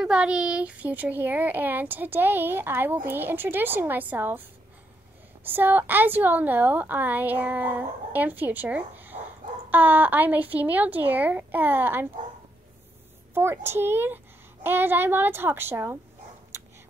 everybody, Future here, and today I will be introducing myself. So, as you all know, I uh, am Future. Uh, I'm a female deer. Uh, I'm 14, and I'm on a talk show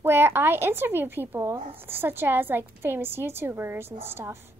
where I interview people, such as like famous YouTubers and stuff.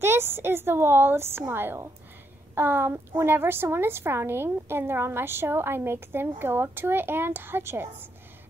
This is the Wall of Smile. Um, whenever someone is frowning and they're on my show, I make them go up to it and touch it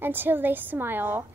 until they smile.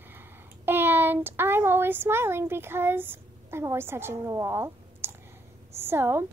And I'm always smiling because I'm always touching the wall. So,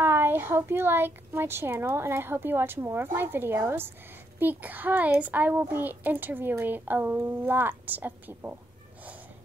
I hope you like my channel and I hope you watch more of my videos because I will be interviewing a lot of people.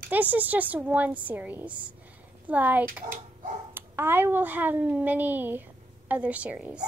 This is just one series. Like, I will have many other series.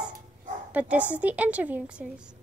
But this is the interviewing series.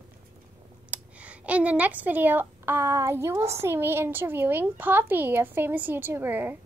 In the next video, uh, you will see me interviewing Poppy, a famous YouTuber.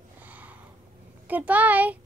Goodbye.